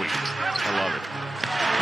week. I love it.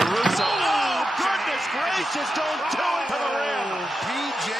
Caruso. Oh, goodness gracious. Don't do it to the rim. Oh, P.J.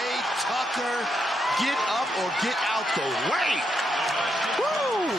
Tucker, get up or get out the way. Woo!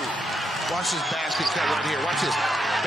Watch this basket cut right here. Watch this.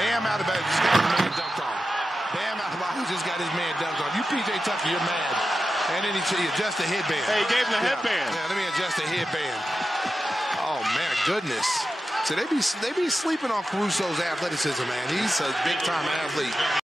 Bam out of bounds. Just got his man dunked on. Bam out of bounds. Just got his man dunked on. You P.J. Tucker, you're mad. And then he, he adjusts the headband. Hey, he gave him the yeah. headband. Yeah, let me adjust the headband. Oh, man, goodness. So they be they be sleeping on Caruso's athleticism, man. He's a big time athlete.